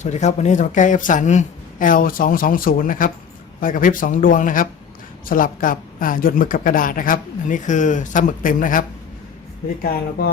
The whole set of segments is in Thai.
สวัสดีครับ วันนี้จะมาแก้ F สัน L 2 2 0 นะครับไฟกระพริบ 2 ดวงนะครับ สลับกับหยดหมึกกับกระดาษนะครับ อันนี้คือซับหมึกเต็มนะครับ วิธีการเราก็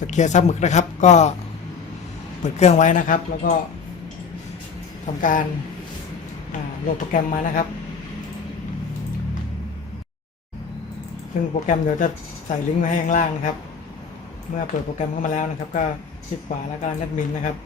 จะเคลียร์ซับหมึกนะครับ ก็เปิดเครื่องไว้นะครับ แล้วก็ทำการโหลดโปรแกรมมานะครับ ซึ่งโปรแกรมเดี๋ยวจะใส่ลิงก์ไว้ให้ข้างล่างนะครับ เมื่อเปิดโปรแกรมเข้ามาแล้วนะครับ ก็คลิกขวาแล้วก็นัดมินนะครับ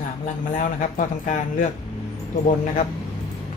อ่ารันมาแล้วนะครับ ก็ทำการเลือกตัวบนนะครับ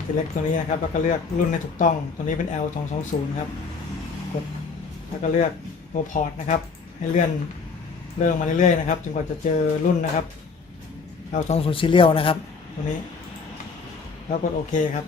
select ตัวนี้นะครับ แล้วก็เลือกรุ่นให้ถูกต้อง ตัวนี้เป็น L 2 2 0ครับกดแล้วก็เลือกตัวพอร์ตนะครับ ให้เลื่อนเลื่อนลงมาเรื่อยๆนะครับจนกว่าจะเจอรุ่นนะครับ L 2 0 serial นะครับ ตัวนี้ แล้วกดโอเคครับ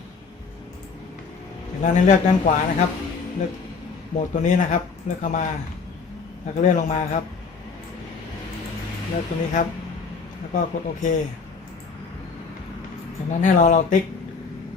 จากนั้นให้เลือกด้านขวานะครับ เลือกโหมดตัวนี้นะครับ เลือกเข้ามา แล้วก็เลื่อนลงมาครับ เลือกตัวนี้ครับ แล้วก็กดโอเค จากนั้นให้เราเราติ๊ก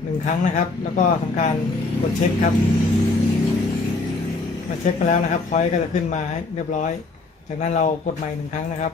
หนึ่งครั้งนะครับ แล้วก็ทำการกดเช็คครับมาเช็คไปแล้วนะครับพอยต์ก็จะขึ้นมาให้เรียบร้อย จากนั้นเรากดใหม่หนึ่งครั้งนะครับ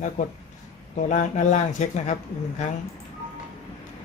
แล้วกดตัวล่างด้านล่างเช็คนะครับอีกหนึ่งครั้ง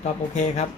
ตอบโอเคครับ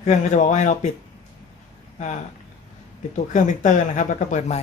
เครื่องก็จะบอกว่าให้เราปิดปิดตัวเครื่องพิมพ์เตอร์นะครับ แล้วก็เปิดใหม่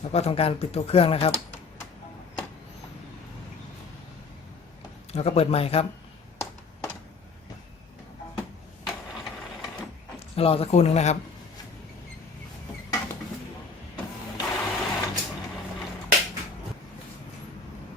แล้วก็ทำการปิดตัวเครื่องนะครับ แล้วก็เปิดใหม่ครับรอสักครู่หนึ่งนะครับ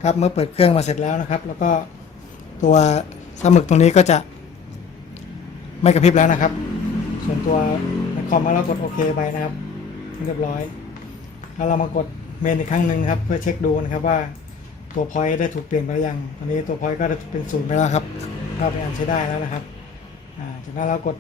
ครับเมื่อเปิดเครื่องมาเสร็จแล้วนะครับ แล้วก็ตัวสมึกตรงนี้ก็จะไม่กระพริบแล้วนะครับ ส่วนตัวในคอมเรากดโอเคไปนะครับ เรียบร้อยแล้วเรามากดเมนอีกครั้งหนึ่งครับ เพื่อเช็คดูนะครับว่า ตัวพอยต์ได้ถูกเปลี่ยนไปหรือยังตอนนี้ตัวพอยต์ก็ได้เป็นศูนย์ไปแล้วครับก็เป็นอันใช้ได้แล้วนะครับจากนั้นเรากด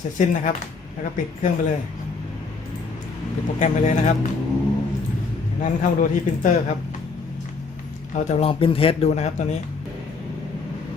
เสร็จสิ้นนะครับ แล้วก็ปิดเครื่องไปเลย ปิดโปรแกรมไปเลยนะครับจากนั้นเข้ามาดูที่ปรินเตอร์ครับ เราจะลองปรินเทสดูนะครับ ตอนนี้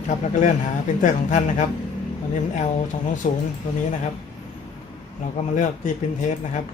ครับแล้วก็เลื่อนหาปรินเตอร์ของท่านนะครับ ตอนนี้มัน L 2 2 0ตัวนี้นะครับ เราก็มาเลือกที่ปรินเทสนะครับ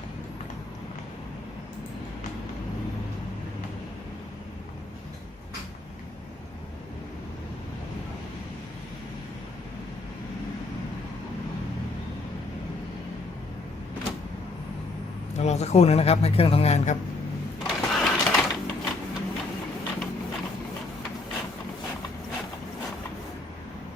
รารอสักครู่หนึงนะครับ ให้เครื่องทำงานครับ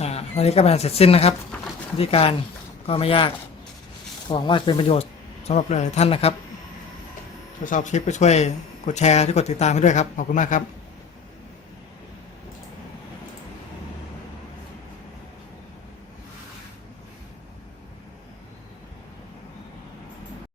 อ่าตอนนี้ก็เป็นเสร็จสิ้นนะครับวิธีการก็ไม่ยากหวังว่าจะเป็นประโยชน์สำหรับหลายท่านนะครับถ้าชอบคลิปก็ช่วยกดแชร์ช่กดติดตามให้ด้วยครับ ขอบคุณมากครับ